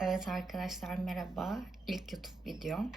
Evet arkadaşlar merhaba. İlk YouTube videom.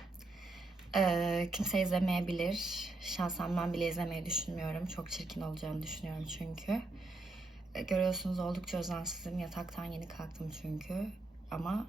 Ee, kimse izlemeyebilir. Şahsen ben bile izlemeyi düşünmüyorum. Çok çirkin olacağını düşünüyorum çünkü. Ee, görüyorsunuz oldukça özensizim. Yataktan yeni kalktım çünkü. Ama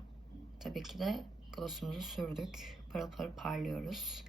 tabii ki de glossumuzu sürdük. Parıl parıl parlıyoruz.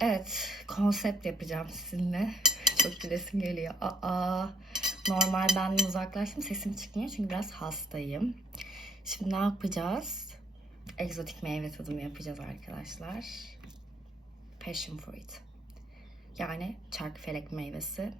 Evet, konsept yapacağım sizinle. Çok gülesim geliyor. Aa, normal benden uzaklaştım. Sesim çıkmıyor çünkü biraz hastayım. Şimdi ne yapacağız? Egzotik meyve tadımı yapacağız arkadaşlar. Passion fruit. Yani çarkıfelek meyvesi.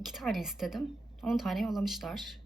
İki tane istedim. On tane yollamışlar.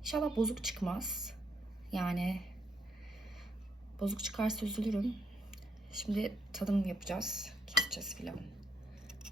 İnşallah bozuk çıkmaz. Yani bozuk çıkarsa üzülürüm. Şimdi tadım yapacağız. Keseceğiz filan.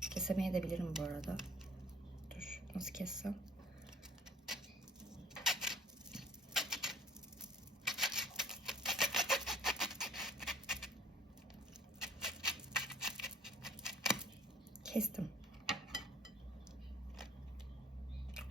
Kesemeye de bilirim bu arada. Dur nasıl kessem? Kestim.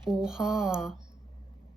Oha.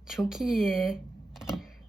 Çok iyi.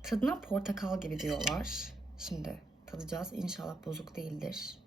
Tadına portakal gibi diyorlar. Şimdi tadacağız. İnşallah bozuk değildir.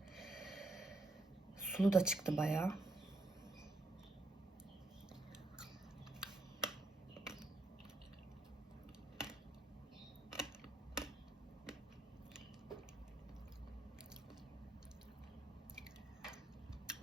Sulu da çıktı bayağı.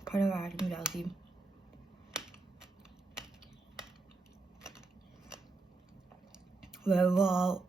Para verdim biraz yiyeyim. Ve wow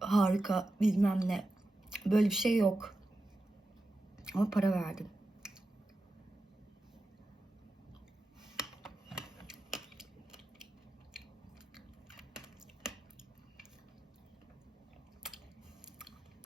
harika bilmem ne. Böyle bir şey yok. Ama para verdim.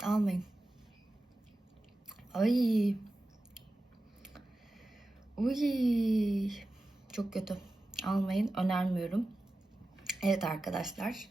Almayın. Ay. Uy. Çok kötü. Almayın. Önermiyorum. Evet arkadaşlar.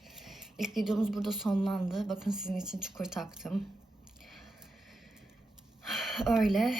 İlk videomuz burada sonlandı. Bakın sizin için çukur taktım. Öyle.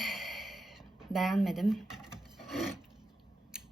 Beğenmedim.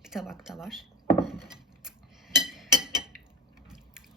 Bir tabak da var.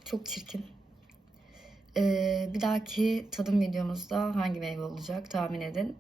Çok çirkin. Ee, bir dahaki tadım videomuzda hangi meyve olacak tahmin edin.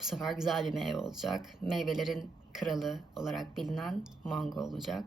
Bu sefer güzel bir meyve olacak. Meyvelerin kralı olarak bilinen mango olacak.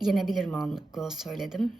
Yenebilir mango söyledim.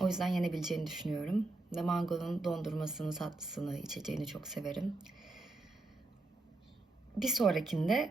O yüzden yenebileceğini düşünüyorum. Ve mangonun dondurmasını, tatlısını, içeceğini çok severim. Bir sonrakinde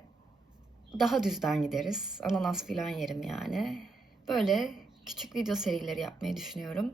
daha düzden gideriz. Ananas filan yerim yani. Böyle küçük video serileri yapmayı düşünüyorum.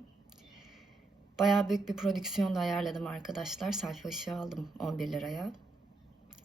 Bayağı büyük bir prodüksiyon da ayarladım arkadaşlar. Selfie ışığı aldım 11 liraya.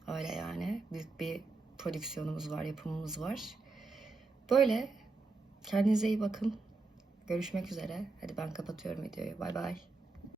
Öyle yani. Büyük bir prodüksiyonumuz var, yapımımız var. Böyle. Kendinize iyi bakın. Görüşmek üzere. Hadi ben kapatıyorum videoyu. Bay bay.